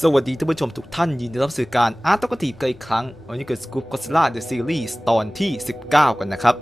สวัสดีท่านผู้ชมทุกท่านยินดีรับสู่การอาร์ตกตีกันอีกครั้งวันนี้เกิดสกู๊ปก็ซิล่าเดอะซีรีส์ตอนที่ 19 กันนะครับ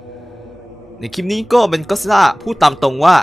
ในคลิปนี้ก็เป็นก็ซิล่าพูดตามตรงว่า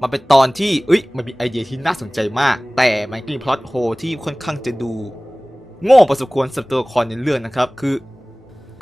มันเป็นตอนที่เอ้ยมันมีไอเดียที่น่าสนใจมาก แต่มันก็มีพล็อตโฮที่ค่อนข้างจะดู โง่พอสมควรสำหรับตัวละครในเรื่องนะครับ คือ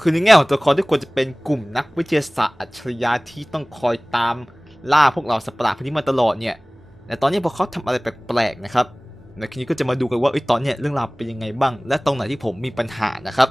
คือในแง่ของตัวละครที่ควรจะเป็นกลุ่มนักวิทยาศาสตร์อัจฉริยะที่ต้องคอยตามล่าพวกเราสัตว์ประหลาดพวกนี้มาตลอดเนี่ยแต่ตอนนี้พอเขาทำอะไรแปลกๆนะครับ นคลิปนี้ก็จะมาดูกันว่าอตอนเนี้ยเรื่องราวเป็นยังไงบ้าง และตรงไหนที่ผมมีปัญหานะครับ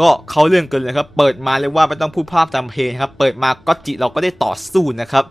ก็เข้าเรื่องกันเลยครับ เปิดมาเลยว่าไม่ต้องพูดภาพตามเพลงครับ เปิดมาก็จิเราก็ได้ต่อสู้นะครับ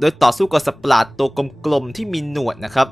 โดยต่อสู้กับสัตว์ประหลาดตัวกลมๆที่มีหนวดนะครับ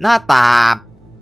หน้าตา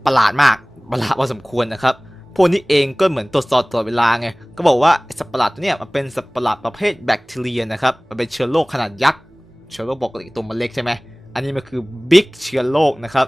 ประหลาดมากประหลาดพอสมควรนะครับ พวกนี้เองก็เหมือนตรวจสอบตลอดเวลาไง ก็บอกว่าสัตว์ประหลาดตัวเนี้ยมันเป็นสัตว์ประหลาดประเภทแบคทีเรียนะครับ มันเป็นเชื้อโรคขนาดยักษ์ เชื้อโรคปกติตัวมันเล็กใช่ไหม อันนี้มันคือบิ๊กเชื้อโรคนะครับ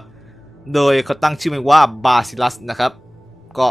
โดยเขาตั้งชื่อมันว่าบาซิลัสนะครับ ก็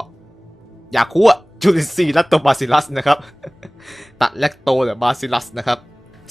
ยาคุอะจุลินทรีย์ละตัวบาซิลัสนะครับตัดแลคโตหรือบาซิลัสนะครับ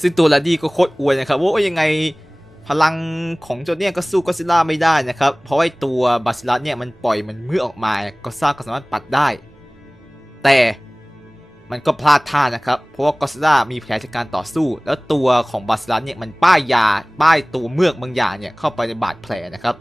ซึ่งตัวลาดี้ก็โคตรอวยนะครับว่ายังไงพลังของเจ้าเนี่ยก็สู้ก็ซิล่าไม่ได้นะครับ เพราะว่าไอ้ตัวบาซิลัสเนี่ยมันปล่อยมันเมื่อออกมาก็ซ่าก็สามารถปัดได้ แต่มันก็พลาดท่านะครับ เพราะว่ากอดซิลล่ามีแผลจากการต่อสู้ แล้วตัวของบาซิลัสเนี่ยมันป้ายยาป้ายตัวเมือกบางอย่างเนี่ยเข้าไปในบาดแผลนะครับ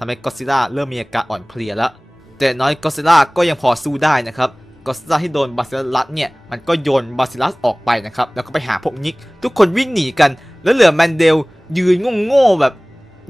ทำให้กอดซิล่าเริ่มมีอาการอ่อนเพลียแล้วแต่น้อยกอดซิล่าก็ยังพอสู้ได้นะครับกอดซิล่าที่โดนบาซิลัสเนี่ยมันก็โยนบาซิลัสออกไปนะครับแล้วก็ไปหาพวกนิก ทุกคนวิ่งหนีกัน แล้วเหลือแมนเดลยืนโง่ๆแบบ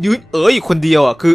ยืนเอ๋ยอยู่คนเดียวอะคือ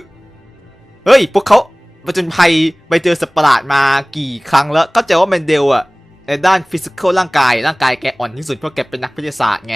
เฮ้ยพวกเขาปจนภัยไปเจอสัตว์ประหลาดมากี่ครั้งแล้วก็เจอว่าแมนเดลอะในด้านฟิสิกอลร่างกายร่างกายแกอ่อนที่สุดเพราะแกเป็นนักวิทยาศาสตร์ไง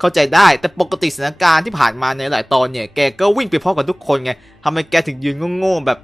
เข้าใจได้แต่ปกติสถานการณ์ที่ผ่านมาในหลายตอนเนี่ยแกก็วิ่งไปพร้อมกับทุกคนไงทำไมแกถึงยืนโง่ๆแบบ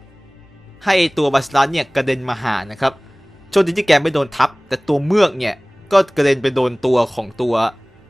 ให้ตัวบาสลัสเนี่ยกระเด็นมาหานะครับโชคดีที่แกไม่โดนทับ แต่ตัวเมือกเนี่ยก็กระเด็นไปโดนตัวของตัว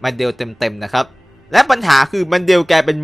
แมนเดลเต็มๆนะครับ และปัญหาคือแมนเดลแกเป็น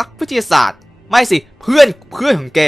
นักวิทยาศาสตร์ ไม่สิเพื่อนเพื่อนของแก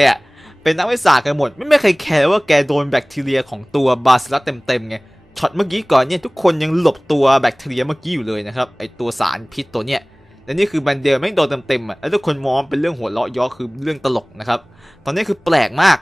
เป็นนักวิทยาศาสตร์กันหมด ไม่ไม่เคยแคร์ว่าแกโดนแบคทีเรียของตัวบาซิลัสเต็มๆไง ช็อตเมื่อกี้ก่อนเนี่ยทุกคนยังหลบตัวแบคทีเรียเมื่อกี้อยู่เลยนะครับไอตัวสารพิษตัวเนี้ยและนี่คือแมนเดลไม่งโดนเต็มๆอะแล้วทุกคนมองเป็นเรื่องหัวเราะย้อคือเรื่องตลกนะครับตอนนี้คือแปลกมาก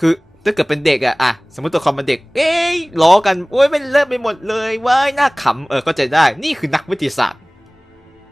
คือถ้าเกิดเป็นเด็กอะอะสมมติตัวคอมเป็นเด็ก เอ้ยล้อกันโอ้ยไม่เลิกไปหมดเลยว้ายน่าขำเออเข้าใจได้นี่คือนักวิทยาศาสตร์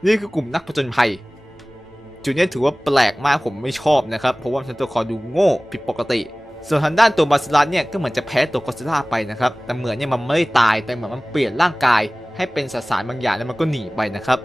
นี่คือกลุ่มนักผจญภัยจุดนี้ถือว่าแปลกมากผมไม่ชอบนะครับ เพราะว่าฉันตัวครดูโง่ผิดปกติ ส่วนทางด้านตัวบาซิลัสเนี่ยก็เหมือนจะแพ้ตัวกอซิล่าไปนะครับ แต่เหมือนเนี่ยมันไม่ได้ตายแต่เหมือนมันเปลี่ยนร่างกาย ให้เป็นสสารบางอย่างแล้วมันก็หนีไปนะครับ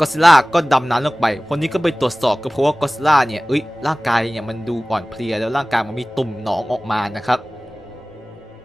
กอซิล่าก็ดำน้ำลงไป คนนี้ก็ไปตรวจสอบก็เพราะว่ากอซิล่าเนี่ยเอ้ยร่างกายเนี่ยมันดูอ่อนเพลียแล้วร่างกายมันมีตุ่มหนองออกมานะครับ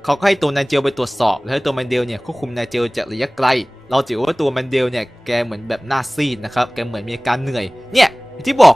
เขาก็ให้ตัวนายเจลไปตรวจสอบ แล้วให้ตัวแมนเดลเนี่ยควบคุมนายเจลจากระยะไกล เราถือว่าตัวแมนเดลเนี่ยแกเหมือนแบบหน้าซีดนะครับ แกเหมือนมีอาการเหนื่อย เนี่ยที่บอก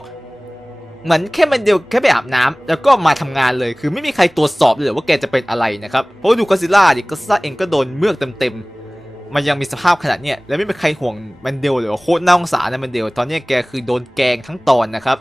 เหมือนแค่แมนเดลแค่ไปอาบน้ำแล้วก็มาทำงานเลยคือไม่มีใครตรวจสอบเลยว่าแกจะเป็นอะไรนะครับเพราะดูกอซิล่าดิกอซิล่าเองก็โดนเมือกเต็มๆมันยังมีสภาพขนาดเนี้ยแล้วไม่มีใครห่วงแมนเดลเลยว่าโคตรน่าสงสารนะแมนเดลตอนนี้แกคือโดนแกงทั้งตอนนะครับ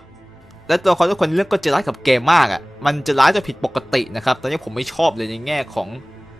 และตัวละครทุกคนเรื่องก็จะร้ายกับแกมากอะ มันจะร้ายจนผิดปกตินะครับ ตอนนี้ผมไม่ชอบเลยในแง่ของ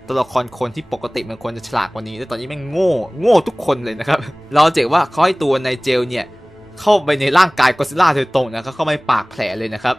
ตัวละครคนที่ปกติมันควรจะฉลาดกว่านี้ แต่ตอนนี้แม่งโง่ โง่ทุกคนเลยนะครับ เราเจอว่าเขาให้ตัวในเจลเนี่ย เข้าไปในร่างกายกอซิล่าโดยตรงนะครับเข้าไปปากแผลเลยนะครับ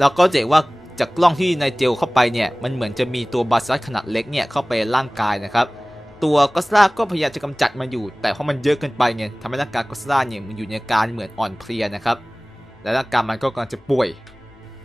แล้วก็เจอว่าจากกล้องที่นายเจลเข้าไปเนี่ยมันเหมือนจะมีตัวบาซัสขนาดเล็กเนี่ยเข้าไปร่างกายนะครับ ตัวกอซิล่าก็พยายามจะกำจัดมันอยู่ แต่เพราะมันเยอะเกินไปไงทำให้ร่างกายกอซิล่าเนี่ยมันอยู่ในอาการเหมือนอ่อนเพลียนะครับและร่างกายมันก็กำลังจะป่วย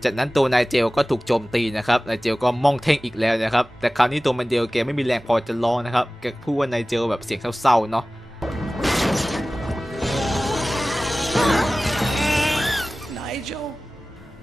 จากนั้นตัวนายเจลก็ถูกโจมตีนะครับนายเจลก็มองเท่งอีกแล้วนะครับ แต่คราวนี้ตัวมันเดลแกไม่มีแรงพอจะร้องนะครับแกพูดว่านายเจลแบบเสียงเศร้าๆเนาะ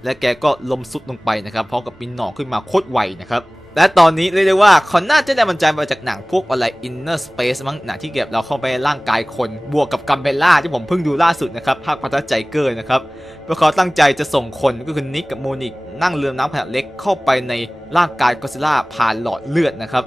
และแกก็ล้มสุดลงไปนะครับพร้อมกับมีหนองขึ้นมาโคตรไวนะครับและตอนนี้เรียกได้ว่าเขาน่าจะได้บรรจัยมาจากหนังพวกอะไร Inner Space มั้งหนังที่เก็บเราเข้าไปในร่างกายคนบวกกับกัมเบลล่าที่ผมเพิ่งดูล่าสุดนะครับภาคพัฒนาใจเกอร์นะครับเพราะเขาตั้งใจจะส่งคนก็คือนิกกับโมนิกนั่งเรือน้ำขนาดเล็กเข้าไปในร่างกายกอซิล่าผ่านหลอดเลือดนะครับ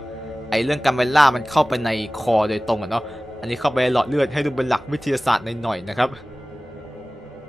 ไอเรื่องกัมเบลล่ามันเข้าไปในคอโดยตรงอะเนาะอันนี้เข้าไปหลอดเลือดให้ดูเป็นหลักวิทยาศาสตร์หน่อยๆนะครับ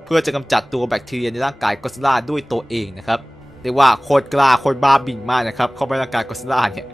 พื่อจะกำจัดตัวแบคทีเรียในร่างกายกอซิล่าด้วยตัวเองนะครับเรียกว่าโคตรกล้าโคตรบ้าบิ่งมากนะครับเข้าไปในร่างกายกอซิล่าเนี่ย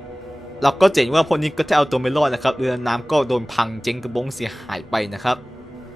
เราก็เจ๋งว่าพวกนี้ก็จะเอาตัวไม่รอดนะครับเรือน้ำก็โดนพังเจ๊งกระบงเสียหายไปนะครับ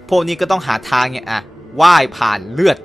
พวกนี้ก็ต้องหาทางเนี่ยอะว่ายผ่านเลือด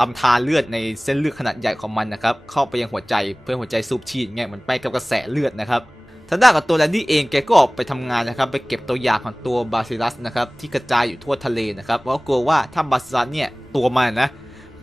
ลำธารเลือดในเส้นเลือดขนาดใหญ่ของมันนะครับเข้าไปยังหัวใจเพื่อหัวใจสูบฉีดเงี้ยเหมือนไปกับกระแสเลือดนะครับ ทางด้านกับตัวแลนดี้เองแกก็ออกไปทำงานนะครับไปเก็บตัวอย่างของตัวบาซิลัสนะครับที่กระจายอยู่ทั่วทะเลนะครับเพราะกลัวว่าถ้าบาซิลัสเนี่ยตัวมันนะ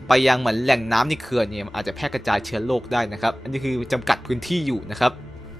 ไปยังเหมือนแหล่งน้ำในเขื่อนเนี่ยมันอาจจะแพร่กระจายเชื้อโรคได้นะครับอันนี้คือจำกัดพื้นที่อยู่นะครับ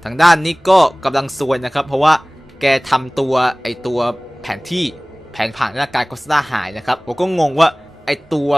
ทางด้านนี้ก็กำลังซวยนะครับ เพราะว่าแกทำตัวไอตัวแผนที่แผนผ่านร่างกายกอสซาหายนะครับผมก็งงว่าไอตัว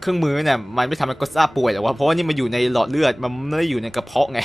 เครื่องมือเนี่ยมันไม่ทำให้กอสซาป่วยหรอวะเพราะว่านี่มันอยู่ในหลอดเลือดมันไม่ได้อยู่ในกระเพาะไง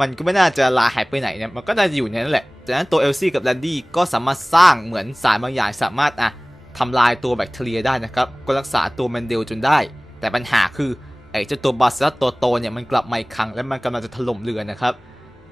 มันก็ไม่น่าจะลาหายไปไหนเนี่ยมันก็น่าจะอยู่ในนั้นแหละจากนั้นตัวเอลซี่กับแลนดี้ก็สามารถสร้างเหมือนสารบางอย่างสามารถอะทำลายตัวแบคทีเรียได้นะครับก็รักษาตัวแมนเดลจนได้ แต่ปัญหาคือไอ้เจ้าตัวบาสลัสตัวโตเนี่ยมันกลับมาอีกครั้งและมันกำลังจะถล่มเรือนะครับ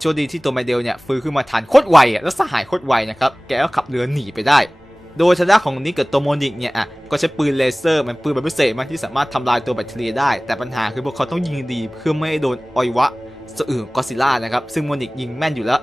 โชคดีที่ตัวไมนเดลเนี่ยฟื้นขึ้นมาทันโคตรไวอะแล้วสหายโคตรไวนะครับแกก็ขับเรือหนีไปได้โดยชนะของนิกกับตัวโมนิกเนี่ยอะก็ใช้ปืนเลเซอร์มันปืนแบบพิเศษมากที่สามารถทำลายตัวแบคทีเรียได้ แต่ปัญหาคือพวกเขาต้องยิงดีเพื่อไม่ให้โดนออยวะ สอื่นกอซิล่านะครับ ซึ่งโมนิกยิงแม่นอยู่แล้ว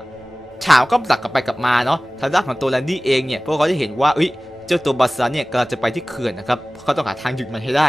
ฉาวก็ตักกลับไปกลับมาเนาะทางด้านของตัวแลนดี้เองเนี่ยพวกเขาจะเห็นว่าเอ้ยเจ้าตัวบาสลัสเนี่ยกำลังจะไปที่เขื่อนนะครับเขาต้องหาทางหยุดมันให้ได้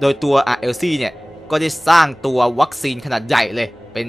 โดยตัวอาเอลซี่เนี่ยก็ได้สร้างตัววัคซีนขนาดใหญ่เลย เป็น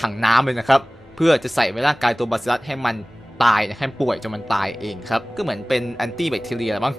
ถังน้ำเลยนะครับเพื่อจะใส่ไว้ร่างกายตัวบาซิลัสให้มันตายนะให้ป่วยจนมันตายเองครับก็เหมือนเป็นแอนตี้แบคทีเรียมั้ง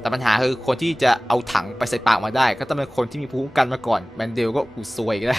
แต่ปัญหาคือคนที่จะเอาถังไปใส่ปากมาได้ ก็ต้องเป็นคนที่มีภูมิคุ้มกันมาก่อนแมนเดลก็กูซวยก็ได้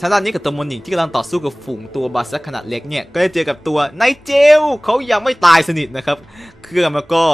ทางด้านนี้กับตัวโมนิกที่กำลังต่อสู้กับฝูงตัวบาซิลัสขนาดเล็กเนี่ย ก็ได้เจอกับตัวไนเจลเขายังไม่ตายสนิทนะครับ เครื่องมันก็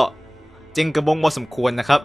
เจงกระบงพอสมควรนะครับ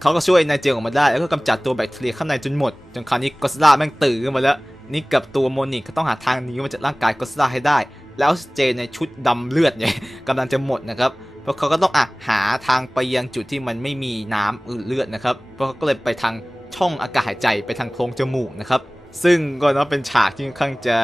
เขาก็ช่วยนายเจลออกมาได้ แล้วก็กำจัดตัวแบคทีเรียข้างในจนหมด จนคราวนี้ก็อดซิลาแม่งตื่นขึ้นมาแล้ว นี่กับตัวโมนิกก็ต้องหาทางหนีมาจากร่างกายก็อดซิลาให้ได้ แล้วเจในชุดดำเลือดเนี่ยกำลังจะหมดนะครับเพราะเขาก็ต้องอะหาทางไปยังจุดที่มันไม่มีน้ำอืดเลือดนะครับ เพราะเขาก็เลยไปทางช่องอากาศหายใจไปทางโพรงจมูกนะครับ ซึ่งก็นับเป็นฉากที่ค่อนข้างจะ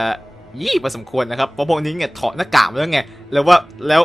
ยี่พอสมควรนะครับ เพราะพวกนี้เนี่ยถอดหน้ากากมาแล้วไง แล้วว่าแล้ว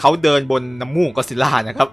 เขาเดินบนน้ำมูกกอซิลล่านะครับ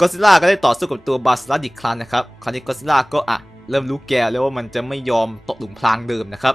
กอซิลล่าก็ได้ต่อสู้กับตัวบาสลัสอีกครั้งนะครับ คราวนี้กอซิลล่าก็อะเริ่มรู้แกวแล้วว่ามันจะไม่ยอมตกหลุมพรางเดิมนะครับ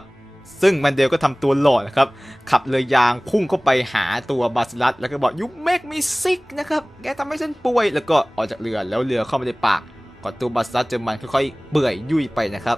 ซึ่งมันเดลก็ทำตัวหล่อนะครับ ขับเรือยางพุ่งเข้าไปหาตัวบาสลัสแล้วก็บอก you make me sick นะครับ แกทำให้ฉันป่วย แล้วก็ออกจากเรือแล้วเรือเข้ามาในปาก ก่อนตัวบาสลัสจะมันค่อยๆเปื่อยยุ่ยไปนะครับ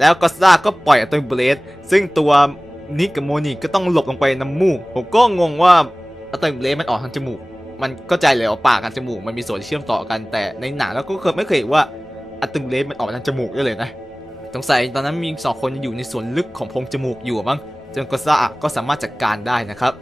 แล้วก็ซ่าก็ปล่อยอัตโนเบรดซึ่งตัวนิกกับโมนิกก็ต้องหลบลงไปในน้ำมูก ผมก็งงว่าอัตโนเบรดมันออกทางจมูก มันก็ใจเลยว่าปากกับจมูกมันมีส่วนเชื่อมต่อกันแต่ในหนังแล้วก็เคยไม่เคยเห็นว่าอัตโนเบรดมันออกทางจมูกด้วยเลยนะสงสัยตอนนั้นมีสองคนอยู่ในส่วนลึกของโพรงจมูกอยู่มั้งจนก็ซ่าก็สามารถจัดการได้นะครับ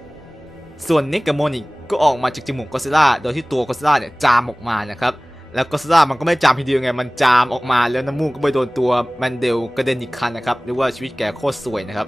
ส่วนนิกกับโมนิกก็ออกมาจากจมูกก็ซิล่าโดยที่ตัวก็ซิล่าเนี่ยจามออกมานะครับ แล้วก็อดซิลล่ามันก็ไม่ได้จามทีเดียวไง มันจามออกมาแล้วน้ำมูกก็ไปโดนตัวแมนเดลกระเด็นอีกคันนะครับเรียกว่าชีวิตแกโคตรสวยนะครับ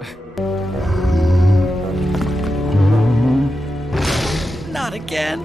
Not again.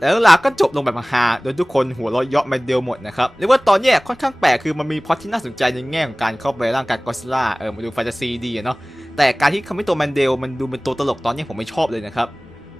แล้วหลักก็จบลงแบบฮาๆโดยทุกคนหัวเราะเยาะแมนเดลหมดนะครับเรียกว่าตอนเนี้ยค่อนข้างแปลกคือมันมีพล็อตที่น่าสนใจในแง่ของการเข้าไปร่างกายก็อดซิลล่าเออมาดูแฟนตาซีดีอะเนาะแต่การที่เขาไม่ตัวแมนเดลมันดูเป็นตัวตลกตอนเนี้ยผมไม่ชอบเลยนะครับ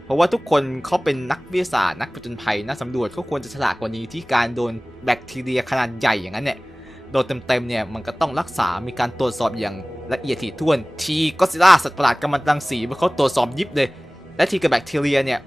เพราะว่าทุกคนเขาเป็นนักวิทยาศาสตร์นักผจญภัยนักสำรวจเขาควรจะฉลาดกว่านี้ที่การโดนแบคทีเรียขนาดใหญ่อย่างนั้นเนี่ยโดนเต็มๆเนี่ยมันก็ต้องรักษา มีการตรวจสอบอย่างละเอียดถี่ถ้วน ทีก็ซิล่าสัตว์ประหลาดกำมันรังสีมันเขาตรวจสอบยิบเลย และทีกับแบคทีเรียเนี่ย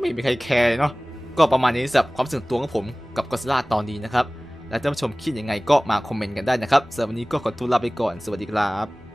ไม่มีใครแคร์เลยเนาะ ก็ประมาณนี้สำหรับความรู้สึกตัวของผมกับก็ซิล่าตอนนี้นะครับ และท่านผู้ชมคิดยังไงก็มาคอมเมนต์กันได้นะครับสำหรับวันนี้ก็ขอตัวลาไปก่อน สวัสดีครับ